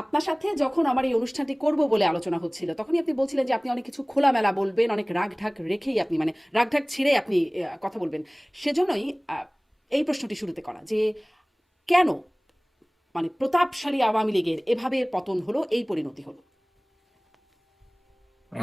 আপনার সাথে যখন আমার এই অনুষ্ঠানটি করব বলে আলোচনা হচ্ছিল, তখনই আপনি বলছিলেন যে আপনি অনেক কিছু খোলামেলা বলবেন, অনেক রাগ ঢাক রেখেই আপনি মানে রাগ ঢাক ছিঁড়ে আপনি কথা বলবেন। সেজন্যই এই প্রশ্নটি শুরুতে করা যে কেন মানে প্রতাপশালী আওয়ামী লীগের এভাবে পতন হলো, এই পরিণতি হলো?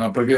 আপনাকে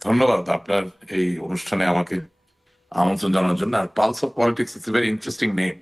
ধন্যবাদ আপনার এই অনুষ্ঠানে আমাকে আমন্ত্রণ জানানোর জন্য। আর pulse of politics very interesting name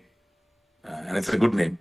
it's a good name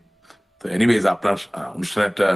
তো এনিওয়েজ আপনার অনুষ্ঠানে একটা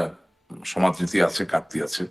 সমাদৃতি আছে কাটতি আছে।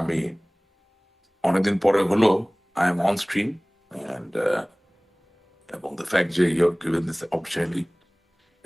আমি অনেকদিন পরে হলো I am on screen and এবং দ্য ফ্যাক্ট যে ইউ গিভেন দিস অপরচুনিটি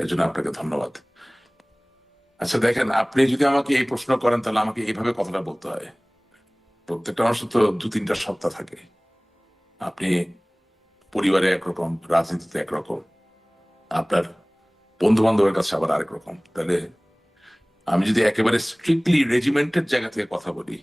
এর জন্য আপনাকে ধন্যবাদ। আচ্ছা দেখেন, আপনি যদি আমাকে এই প্রশ্ন করেন, তাহলে আমাকে এইভাবে কথাটা বলতে হয়। প্রত্যেকটা মানুষের তো দু তিনটা সপ্তাহ থাকে। আপনি পরিবারে একরকম, রাজনীতিতে একরকম, আপনার বন্ধু বান্ধবের কাছে আবার আরেক রকম। তাহলে আমি যদি একেবারে স্ট্রিক্টলি রেজিমেন্টের জায়গা থেকে কথা বলি,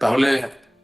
তাহলে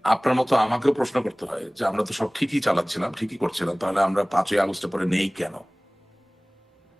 আপনার মতো আমাকেও প্রশ্ন করতে হয় যে আমরা তো সব ঠিকই চালাচ্ছিলাম, ঠিকই করছিলাম, তাহলে আমরা পাঁচই আগস্টের পরে নেই কেন?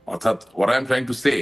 অর্থাৎ or I am trying to say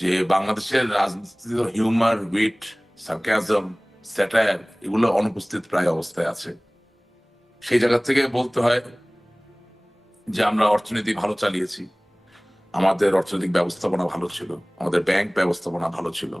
যে বাংলাদেশের রাজনীতিতে হিউমার উইট সার্কাজম স্যাটায়ার এগুলো অনুপস্থিত প্রায় অবস্থায় আছে। সেই জায়গা থেকে বলতে হয় যে আমরা অর্থনীতি ভালো চালিয়েছি। আমাদের অর্থনৈতিক ব্যবস্থাপনা ভালো ছিল, আমাদের ব্যাংক ব্যবস্থাপনা ভালো ছিল,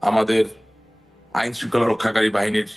আমাদের আইন শৃঙ্খলা রক্ষাকারী বাহিনীর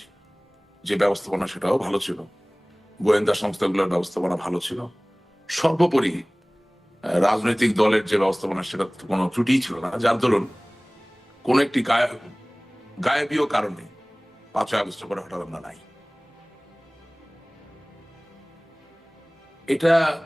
যে ব্যবস্থাপনা সেটাও ভালো ছিল, গোয়েন্দা সংস্থাগুলোর ব্যবস্থাপনা ভালো ছিল, সর্বোপরি রাজনৈতিক দলের যে ব্যবস্থাপনা সেটা তো কোনো ত্রুটিই ছিল না, যার দরুন কোন একটি গায়ে- গায়েবীয় কারণে পাঁচই আগস্ট পরে হঠাৎ আমরা নাই। এটা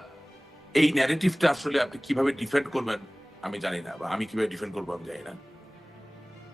এই ন্যারেটিভটা আসলে আপনি কীভাবে ডিফেন্ড করবেন, আমি জানি না, বা আমি কীভাবে ডিফেন্ড করব, আমি জানি না।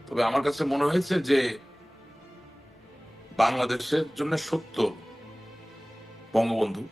তবে আমার কাছে মনে হয়েছে যে বাংলাদেশের জন্য সত্য, বঙ্গবন্ধু,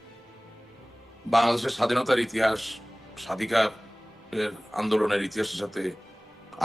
বাংলাদেশের স্বাধীনতার ইতিহাস, স্বাধিকার আন্দোলনের ইতিহাসের সাথে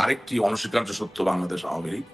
আরেকটি অনস্বীকার্য সত্য বাংলাদেশ আওয়ামী লীগ।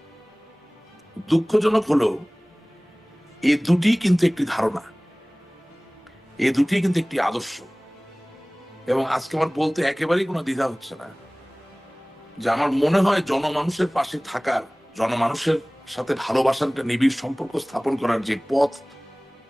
দুঃখজনক হলো এ দুটি কিন্তু একটি ধারণা, এ দুটি কিন্তু একটি আদর্শ। এবং আজকে আমার বলতে একেবারেই কোনো দ্বিধা হচ্ছে না। যে আমার মনে হয় জনমানুষের পাশে থাকার, জনমানুষের সাথে ভালোবাসার একটা নিবিড় সম্পর্ক স্থাপন করার যে পথ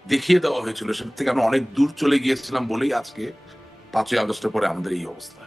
দেখিয়ে দেওয়া হয়েছিল, সেটা থেকে আমরা অনেক দূর চলে গিয়েছিলাম বলেই আজকে পাঁচই আগস্টের পরে আমাদের এই অবস্থা।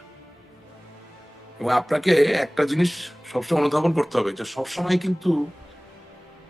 এবং আপনাকে একটা জিনিস সবসময় অনুধাবন করতে হবে, যে সবসময় কিন্তু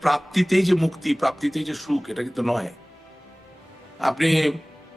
প্রাপ্তিতেই যে মুক্তি, প্রাপ্তিতেই যে সুখ, এটা কিন্তু নয়। আপনি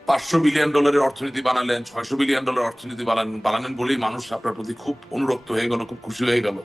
পাঁচশো বিলিয়ন ডলারের অর্থনীতি বানালেন, ছয়শো বিলিয়ন ডলার অর্থনীতি বানালেন বানালেন বলেই মানুষ আপনার প্রতি খুব অনুরক্ত হয়ে গেল, খুব খুশি হয়ে গেল।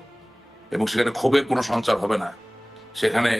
এবং সেখানে ক্ষোভের কোনো সঞ্চার হবে না। সেখানে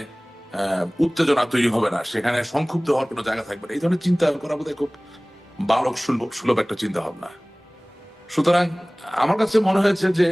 উত্তেজনা তৈরি হবে না। সেখানে সংক্ষুব্ধ হওয়ার কোনো জায়গা থাকবে না। এই ধরনের চিন্তা করা বোধহয় খুব বালক সুলভ সুলভ একটা চিন্তা ভাবনা সুতরাং আমার কাছে মনে হয়েছে যে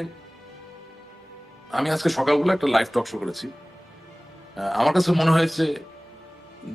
আমি আজকে সকালবেলা একটা লাইভ টক শো করেছি। আমার কাছে মনে হয়েছে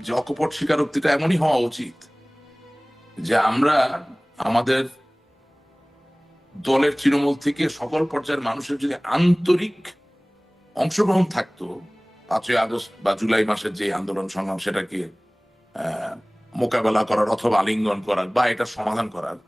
যে অকপট স্বীকারোক্তিটা এমনই হওয়া উচিত যে আমরা আমাদের দলের তৃণমূল থেকে সকল পর্যায়ের মানুষের যদি আন্তরিক অংশগ্রহণ থাকতো, পাঁচই আগস্ট বা জুলাই মাসের যে আন্দোলন সংগ্রাম সেটাকে মোকাবেলা করার অথবা আলিঙ্গন করার বা এটা সমাধান করার,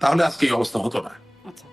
তাহলে আজকে এই অবস্থা হতো না। আচ্ছা।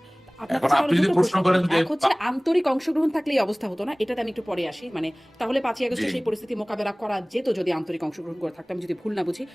এখন আপনি যদি প্রশ্ন করেন যে- হচ্ছে আন্তরিক অংশগ্রহণ থাকলে এই অবস্থা হতো না এটাতে আমি একটু পরে আসি। মানে তাহলে পাঁচই আগস্টে সেই পরিস্থিতি মোকাবেলা করা যেত যদি আন্তরিক অংশগ্রহণ করে থাকতাম যদি ভুল না বুঝি।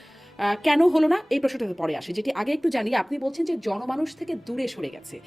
কেন হলো না? এই প্রশ্নটাতে পরে আসি। যেটি আগে একটু জানি আপনি বলছেন যে জনমানুষ থেকে দূরে সরে গেছে।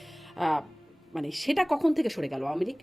মানে সেটা কখন থেকে সরে গেল আওয়ামী লীগ?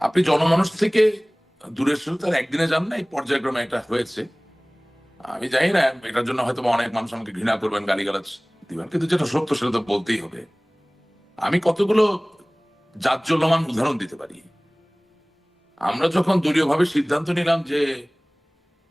আপনি জনমানুষ থেকে দূরে শুধু তার একদিনে যান না এই পর্যায়ক্রমে এটা হয়েছে। আমি জানি না এটার জন্য হয়তো অনেক মানুষ আমাকে ঘৃণা করবেন গালিগালাজ দিবেন কিন্তু যেটা সত্য সেটা তো বলতেই হবে। আমি কতগুলো জাজ্জল্যমান উদাহরণ দিতে পারি? আমরা যখন দলীয়ভাবে সিদ্ধান্ত নিলাম যে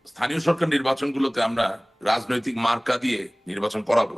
স্থানীয় সরকার নির্বাচনগুলোতে আমরা রাজনৈতিক মার্কা দিয়ে নির্বাচন করাবো,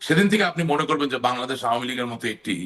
সেদিন থেকে আপনি মনে করবেন যে বাংলাদেশ আওয়ামী লীগের মতো একটি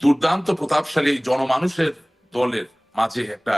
দুর্দান্ত প্রতাপশালী জনমানুষের দলের মাঝে একটা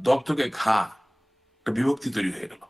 দপ্তকে ঘা, একটা বিভক্তি তৈরি হয়ে গেল।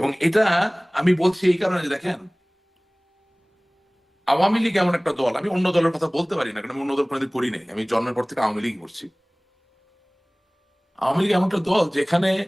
এবং এটা আমি বলছি এই কারণে দেখেন, আওয়ামী লীগ এমন একটা দল, আমি অন্য দলের কথা বলতে পারি না, কারণ আমি অন্য দল কোনোদিন করি নাই, আমি জন্মের পর থেকে আওয়ামী লীগ করছি। আওয়ামী লীগ এমন একটা দল যেখানে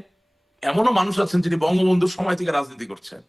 এমনও মানুষ আছেন যিনি বঙ্গবন্ধুর সময় থেকে রাজনীতি করছেন।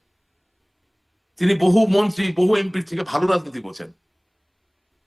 তিনি বহু মন্ত্রী, বহু এমপির থেকে ভালো রাজনীতি করছেন।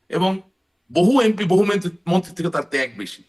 এবং বহু এমপি, বহু মন্ত্রী- থেকে তার ত্যাগ বেশি।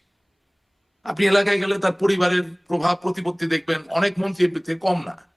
আপনি এলাকায় গেলে তার পরিবারের প্রভাব, প্রতিপত্তি দেখবেন, অনেক মন্ত্রী এমপি থেকে কম না।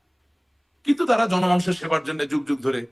কিন্তু তারা জনমানুষের সেবার জন্য যুগ যুগ ধরে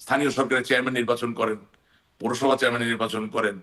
স্থানীয় সরকারের চেয়ারম্যান নির্বাচন করেন, পৌরসভা চেয়ারম্যান নির্বাচন করেন,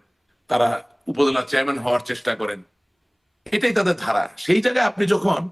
তারা উপজেলা চেয়ারম্যান হওয়ার চেষ্টা করেন। এটাই তাদের ধারা। সেই জায়গায় আপনি যখন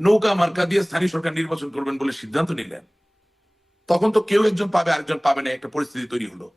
নৌকা মার্কা দিয়ে স্থানীয় সরকার নির্বাচন করবেন বলে সিদ্ধান্ত নিলেন, তখন তো কেউ একজন পাবে, আরেকজন পাবে না, একটা পরিস্থিতি তৈরি হলো।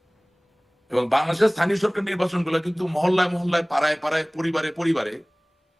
এবং বাংলাদেশের স্থানীয় সরকার নির্বাচনগুলো কিন্তু মহল্লায় মহল্লায়, পাড়ায় পাড়ায়, পরিবারে পরিবারে,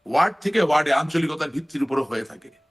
ওয়ার্ড থেকে ওয়ার্ডে আঞ্চলিকতার ভিত্তির উপর হয়ে থাকে।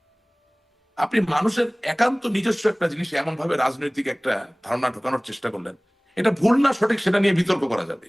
আপনি মানুষের একান্ত নিজস্ব একটা জিনিস এমন ভাবে রাজনৈতিক একটা ধারণা ঢোকানোর চেষ্টা করলেন, এটা ভুল না সঠিক সেটা নিয়ে বিতর্ক করা যাবে।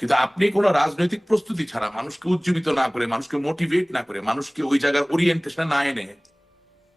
কিন্তু আপনি কোনো রাজনৈতিক প্রস্তুতি ছাড়া মানুষকে উজ্জীবিত না করে, মানুষকে মোটিভেট না করে, মানুষকে ওই জায়গার ওরিয়েন্টেশনে না এনে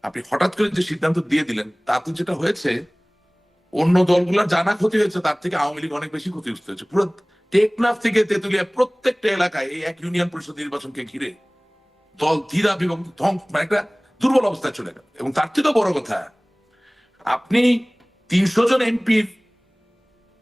আপনি হঠাৎ করে যে সিদ্ধান্ত দিয়ে দিলেন, তাতে যেটা হয়েছে, অন্য দলগুলোর জানা ক্ষতি হয়েছে, তার থেকে আওয়ামী লীগ অনেক বেশি ক্ষতিগ্রস্ত হয়েছে। পুরো টেকনাফ থেকে তেতুলিয়া প্রত্যেকটা এলাকায় এই এক ইউনিয়ন পরিষদ নির্বাচনকে ঘিরে দল ধীরা বিভক্ত, ধ্বংস মানে একটা দুর্বল অবস্থায় চলে গেল। এবং তার থেকেও বড় কথা, আপনি তিনশো জন এমপির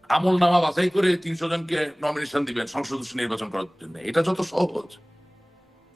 আমল নামা বাছাই করে তিনশো জনকে নমিনেশন দিবেন, সংসদ নির্বাচন করার জন্য। এটা যত সহজ।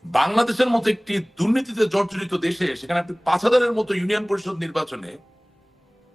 বাংলাদেশের মতো একটি দুর্নীতিতে জর্জরিত দেশে, সেখানে আপনি পাঁচ হাজারের মতো ইউনিয়ন পরিষদ নির্বাচনে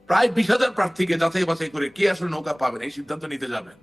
প্রায় বিশ হাজার প্রার্থীকে যাচাই বাছাই করে কে আসলে নৌকা পাবেন, এই সিদ্ধান্ত নিতে যাবেন।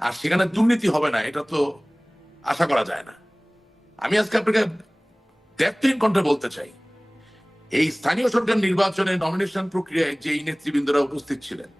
আর সেখানে দুর্নীতি হবে না, এটা তো আশা করা যায় না। আমি আজকে আপনাকে দ্ব্যর্থহীন কণ্ঠে বলতে চাই। এই স্থানীয় সরকার নির্বাচনে নমিনেশন প্রক্রিয়ায় যে নেতৃবৃন্দরা উপস্থিত ছিলেন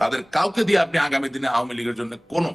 তাদের কাউকে দিয়ে আপনি আগামী দিনে আওয়ামী লীগের জন্য কোনো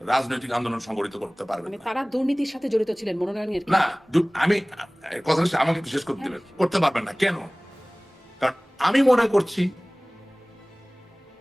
রাজনৈতিক আন্দোলন সংগঠিত করতে পারবেন মানে তারা দুর্নীতির সাথে জড়িত ছিলেন মনোনয়নের না আমি হচ্ছে আমাকে শেষ করতে দেবেন করতে পারবেন না। কেন? কারণ আমি মনে করছি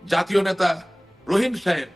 জাতীয় নেতা রহিম সাহেব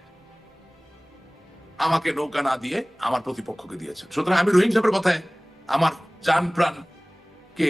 আমাকে নৌকা না দিয়ে আমার প্রতিপক্ষকে দিয়েছেন। সুতরাং আমি রহিম সাহেবের কথায় আমার যান প্রাণ কে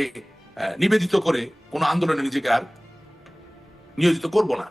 নিবেদিত করে কোন আন্দোলনে নিজেকে আর নিয়োজিত করব না।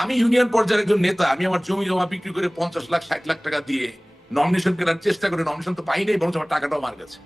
আমি ইউনিয়ন পর্যায়ের একজন নেতা, আমি আমার জমি জমা বিক্রি করে পঞ্চাশ লাখ, ষাট লাখ টাকা দিয়ে নমিনেশন কেনার চেষ্টা করে নমিনেশন তো পাই নাই, বরঞ্চ আমার টাকাটাও মার গেছে।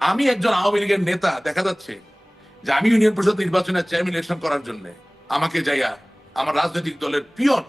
আমি একজন আওয়ামী লীগের নেতা, দেখা যাচ্ছে যে আমি ইউনিয়ন পরিষদ নির্বাচনের চেয়ারম্যান ইলেকশন করার জন্য আমাকে যাইয়া আমার রাজনৈতিক দলের পিয়ন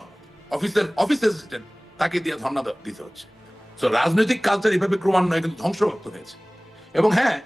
অফিসের অফিস অ্যাসিস্ট্যান্ট তাকে দিয়ে ধর্ণা দিতে হচ্ছে। তো রাজনৈতিক কালচার এভাবে ক্রমান্বয়ে কিন্তু ধ্বংসপ্রাপ্ত হয়েছে। এবং হ্যাঁ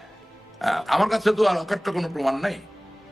আমার কাছে তো আর অকাট্য কোনো প্রমাণ নাই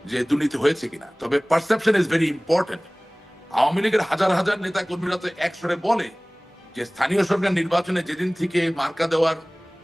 যে দুর্নীতি হয়েছে কিনা। তবে perception is very important Awami লীগের হাজার হাজার নেতা কর্মীরা তো একসরে বলে যে স্থানীয় সরকার নির্বাচনে যেদিন থেকে মার্কা দেওয়ার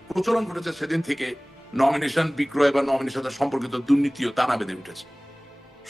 প্রচলন ঘটেছে, সেদিন থেকে নমিনেশন বিক্রয় বা নমিনেশন সম্পর্কিত দুর্নীতিও টানা বেঁধে উঠেছে।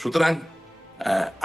সুতরাং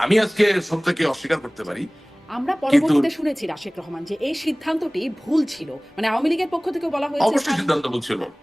আমি আজকে সত্যকে অস্বীকার করতে পারি আমরা পরবর্তীতে শুনেছি রাশেক রহমান যে এই সিদ্ধান্তটি ভুল ছিল। মানে আওয়ামী লীগের পক্ষ থেকে বলা হয়েছে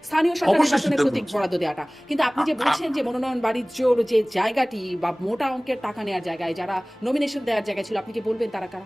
স্থানীয়- সরকার সিদ্ধান্ত প্রতীক বরাদ্দ দেওয়াটা। কিন্তু আপনি যে বলছেন যে মনোনয়ন বাণিজ্যর যে জায়গাটি বা মোটা অঙ্কের টাকা নেওয়ার জায়গায় যারা নমিনেশন দেওয়ার জায়গায় ছিল আপনি কি বলবেন তারা কারা?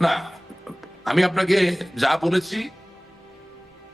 না আমি আপনাকে যা বলেছি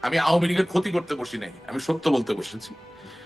আমি আওয়ামী লীগের ক্ষতি করতে বসি নাই আমি সত্য বলতে বসেছি।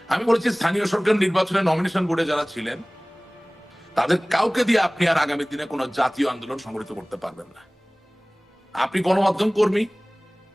আমি বলেছি স্থানীয় সরকার নির্বাচনে নমিনেশন বোর্ডে যারা ছিলেন তাদের কাউকে দিয়ে আপনি আর আগামী দিনে কোনো জাতীয় আন্দোলন সংগঠিত করতে পারবেন না। আপনি গণমাধ্যম কর্মী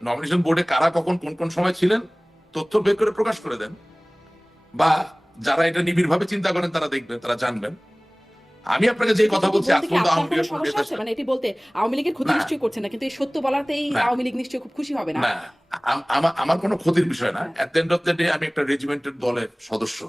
নমিনেশন বোর্ডে কারা কখন কোন কোন সময় ছিলেন তথ্য বের করে প্রকাশ করে দেন। বা যারা এটা নিবিড়ভাবে চিন্তা করেন তারা দেখবেন তারা জানবেন। আমি আপনাকে যে কথা বলছি? মানে এটি বলতে আওয়ামী লীগের ক্ষতি। নিশ্চয়ই করছেন না কিন্তু এই সত্য বলাতেই আওয়ামী লীগ নিশ্চয়ই খুব খুশি হবে না? আমার আমার কোনো ক্ষতির বিষয় না। At end of the day আমি একটা রেজিমেন্টের দলের সদস্য।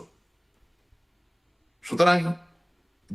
সুতরাং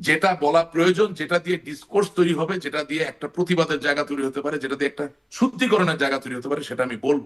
যেটা বলা প্রয়োজন যেটা দিয়ে ডিসকোর্স তৈরি হবে যেটা দিয়ে একটা প্রতিবাদের জায়গা তৈরি হতে পারে যেটা দিয়ে একটা শুদ্ধিকরণের জায়গা তৈরি হতে পারে সেটা আমি বলব।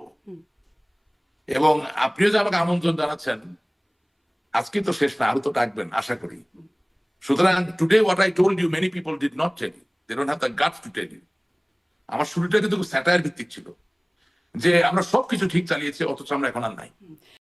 এবং আপনিও যে আমাকে আমন্ত্রণ জানাচ্ছেন আজকে তো শেষ না আরও তো ডাকবেন আশা করি। সুতরাং today what I told you many people did not tell you they don't have the guts to tell you আমার শুরুটা কিন্তু স্যাটায়ার ভিত্তিক ছিল। যে আমরা সবকিছু ঠিক চালিয়েছি অথচ আমরা এখন আর নাই।